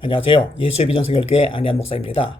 안녕하세요. 예수의 비전 성결교회 안희한 목사입니다.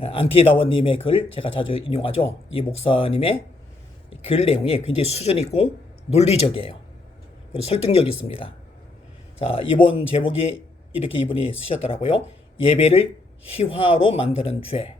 안티다원님의 글 제가 자주 인용하죠. 이 목사님의 글 내용이 굉장히 수준 있고 논리적이에요. 그리고 설득력 있습니다. 자 이번 제목이 이렇게 이분이 쓰셨더라고요. 예배를 희화로 만드는 죄.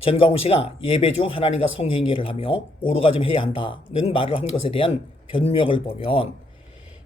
전광훈 씨가 예배 중 하나님과 성행위를 하며 오르가즘 해야 한다는 말을 한 것에 대한 변명을 보면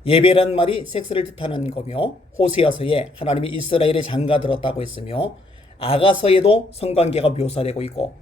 예배란 말이 섹스를 뜻하는 거며 호세아서에 하나님이 이스라엘에 장가들었다고 했으며 아가서에도 성관계가 묘사되고 있고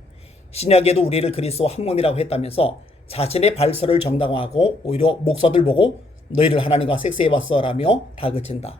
신약에도 우리를 그리스도 한 몸이라고 했다면서 자신의 발설을 정당화하고 오히려 목사들 보고 너희를 하나님과 섹스해봤어라며 다그친다.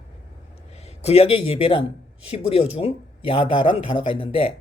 구약의 예배란 히브리어 중 야다란 단어가 있는데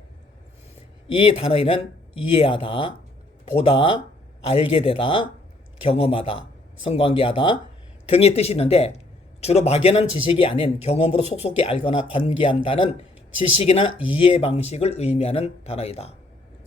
이 단어에는 이해하다, 보다, 알게 되다, 경험하다, 성관계하다 등의 뜻이 있는데 주로 막연한 지식이 아닌 경험으로 속속히 알거나 관계한다는 지식이나 이해 방식을 의미하는 단어이다.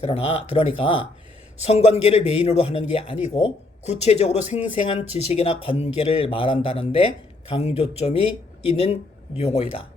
그러나 그러니까 성관계를 메인으로 하는 게 아니고 구체적으로 생생한 지식이나 관계를 말한다는데 강조점이 있는 용어이다.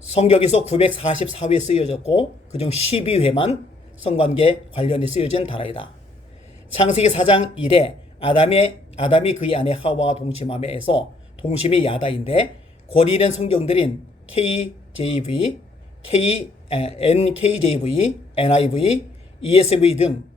성경에서 944회 쓰여졌고 그중 12회만 성관계 관련이 쓰여진 단어이다. 창세기 4장 1에 아담의 아담이 그의 아내 하와와 동침함에서 동심이 야다인데 권위 있는 성경들인 KJV, K, NKJV, NIV, ESV 등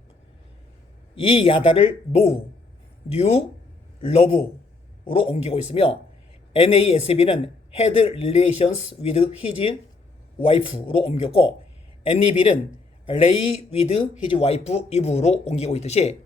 이 야다를 노, 뉴, 러브로 옮기고 있으며 NASB는 had relations with his wife로 옮겼고 NEB는 lay with his wife 이브로 옮기고 있듯이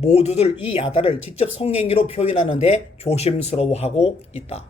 모두들 이 야다를 직접 성행위로 표현하는데 조심스러워하고 있다.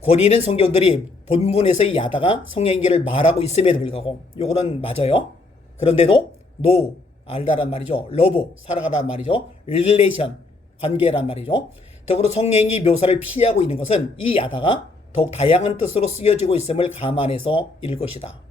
권위 있는 성경들이 본문에서 이 야다가 성행위를 말하고 있음에도 불구하고 요거는 맞아요. 그런데도 노 알다란 말이죠. 러브 사랑하다는 말이죠. 릴레이션 관계란 말이죠. 더불어 성행위 묘사를 피하고 있는 것은 이 야다가 더욱 다양한 뜻으로 쓰여지고 있음을 감안해서 일 것이다.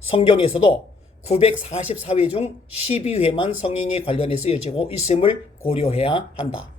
성경에서도 944회 중 12회만 성행에 관련해 쓰여지고 있음을 고려해야 한다.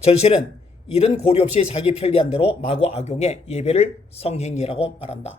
전시는 이런 고려 없이 자기 편리한 대로 마구 악용해 예배를 성행위라고 말한다.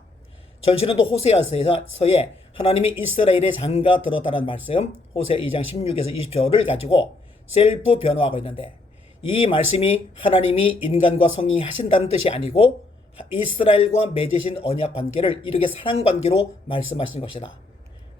전시는 또 호세아서에 하나님이 이스라엘에 장가 들었다는 말씀 호세 2장 16에서 20절을 가지고 셀프 변화하고 있는데 이 말씀이 하나님이 인간과 성행위 하신다는 뜻이 아니고 이스라엘과 맺으신 언약 관계를 이렇게 사랑 관계로 말씀하신 것이다.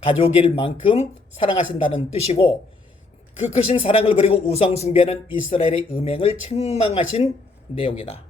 가족일 만큼 사랑하신다는 뜻이고 그 크신 사랑을 그리고 우상 숭배하는 이스라엘의 음행을 책망하신 내용이다.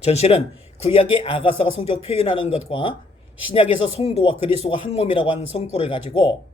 전시는 구약의 아가서가 성적 표현하는 것과 신약에서 성도와 그리스도가 한 몸이라고 하는 성구를 가지고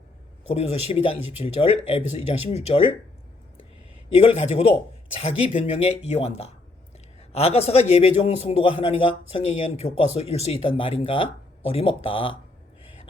고린도서 12장 27절, 에베소 2장 16절 이걸 가지고도 자기 변명에 이용한다. 아가서가 예배 중 성도가 하나님과 성령의 교과서일 수 있단 말인가? 어림없다.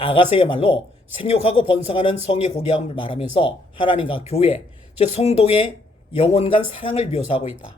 아가서야말로 생육하고 번성하는 성의 고귀함을 말하면서 하나님과 교회, 즉 성도의 영원 간 사랑을 묘사하고 있다.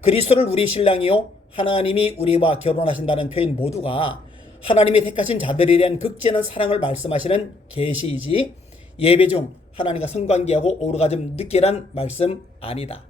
그리스도를 우리 신랑이요 하나님이 우리와 결혼하신다는 표현 모두가 하나님이 택하신 자들에 대한 극진한 사랑을 말씀하시는 계시이지 예배 중 하나님과 성관계하고 오르가즘 늦게란 말씀 아니다.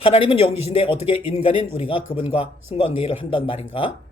하나님은 영이신데 어떻게 인간인 우리가 그분과 성관계를 한단 말인가?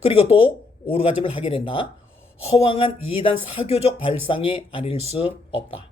그리고 또 오르가즘을 하게 된다. 허황한 이단 사교적 발상이 아닐 수 없다.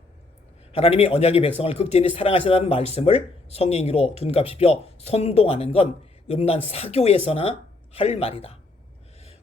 하나님이 언약의 백성을 극진히 사랑하시다는 말씀을 성행위로 둔갑시켜 선동하는 건 음란 사교에서나 할 말이다.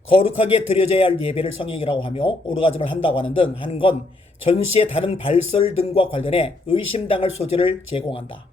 거룩하게 드려져야 할 예배를 성행이라고 하며 오르가즘을 한다고 하는 등 하는 건 전시의 다른 발설 등과 관련해 의심당할 소지를 제공한다.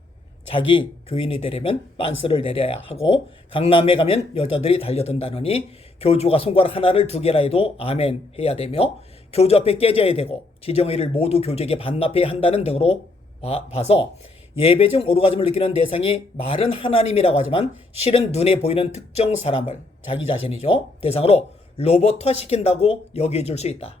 자기 교인이 되려면 빤스를 내려야 하고 강남에 가면 여자들이 달려든다느니 교주가 손가락 하나를 두 개라 해도 아멘 해야 되며 교주 앞에 깨져야 되고 지정의를 모두 교주에게 반납해야 한다는 등으로 봐, 봐서 예배 중 오르가즘을 느끼는 대상이 말은 하나님이라고 하지만 실은 눈에 보이는 특정 사람을 자기 자신이죠 대상으로 로봇화 시킨다고 여겨줄 수 있다.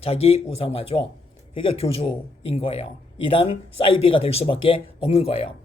자기 우상화죠. 그러니까 교주인 거예요. 이단 사이비가 될 수밖에 없는 거예요.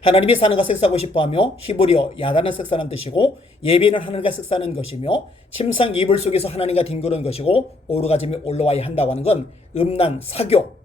하나님이 사는가 섹스하고 싶어하며 히브리어 야다는 섹스하는 뜻이고 예배는 하나님과 섹스하는 것이며 침상 이불 속에서 하나님과 뒹구는 것이고 오르가즘이 올라와야 한다고 하는 건 음란 사교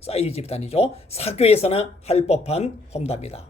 사이 집단이죠. 사교에서나 할 법한 험담이다.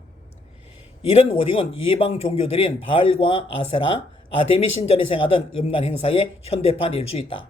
이런 워딩은 이방 종교들인 바알과 아세라, 아데미 신전에 생하던 음란 행사의 현대판일 수 있다.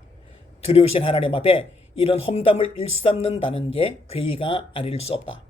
두려우신 하나님 앞에 이런 험담을 일삼는다는 게 괴이가 아닐 수 없다.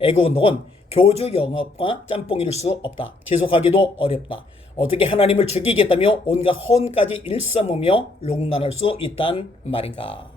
애국운동은 교주 영업과 짬뽕일 수 없다. 지속하기도 어렵다. 어떻게 하나님을 죽이겠다며 온갖 헌까지 일삼으며 롱난할 수 있단 말인가.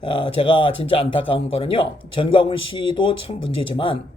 아, 제가 진짜 안타까운 거는요. 전광훈 씨도 참 문제지만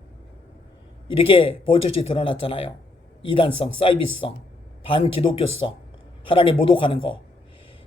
이렇게 버젓이 드러났잖아요. 이단성, 사이비성, 반기독교성, 하나님 모독하는 거.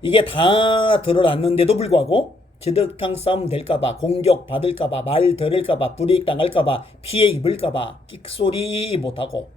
이게 다 드러났는데도 불구하고 지득탕 싸움 될까봐, 공격 받을까봐, 말 들을까봐, 불이익 당할까봐, 피해 입을까봐, 끽소리 못하고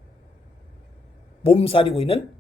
몸살이고 있는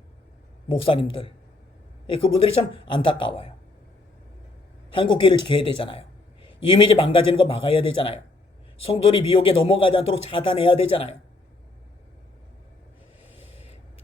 목사님들. 예, 그분들이 참 안타까워요. 한국교회를 지켜야 되잖아요. 이미지 망가지는 거 막아야 되잖아요. 성도리 미혹에 넘어가지 않도록 차단해야 되잖아요.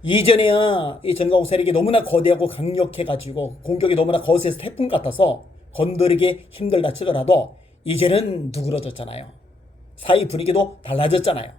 이전에야 이 전가옥 세력이 너무나 거대하고 강력해가지고 공격이 너무나 거세서 태풍 같아서 건드리기 힘들다 치더라도 이제는 누그러졌잖아요. 사회 분위기도 달라졌잖아요.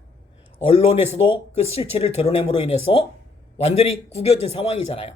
언론에서도 그 실체를 드러냄으로 인해서 완전히 구겨진 상황이잖아요.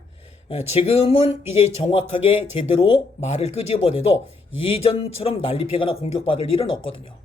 어, 지금은 이제 정확하게 제대로 말을 끄집어내도 이전처럼 난리피거나 공격받을 일은 없거든요.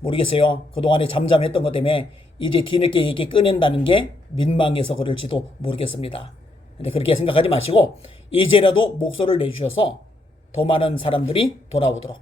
모르겠어요. 그동안에 잠잠했던 것 때문에 이제 뒤늦게 얘기 꺼낸다는 게 민망해서 그럴지도 모르겠습니다. 근데 그렇게 생각하지 마시고 이제라도 목소리를 내주셔서 더 많은 사람들이 돌아오도록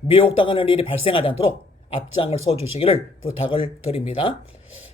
미혹당하는 일이 발생하지 않도록 앞장을 서주시기를 부탁을 드립니다.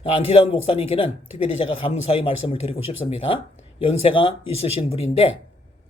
안티다운 목사님께는 특별히 제가 감사의 말씀을 드리고 싶습니다. 연세가 있으신 분인데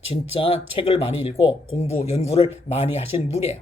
진짜 책을 많이 읽고 공부, 연구를 많이 하신 분이에요.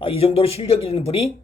아, 이 정도로 실력 있는 분이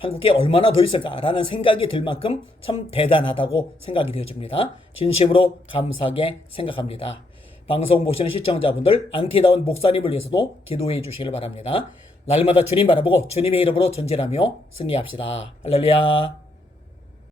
한국에 얼마나 더 있을까라는 생각이 들 만큼 참 대단하다고 생각이 되어집니다. 진심으로 감사하게 생각합니다. 방송 보시는 시청자분들 안티다운 목사님을 위해서도 기도해 주시길 바랍니다. 날마다 주님 바라보고 주님의 이름으로 전진하며 승리합시다. 할렐루야.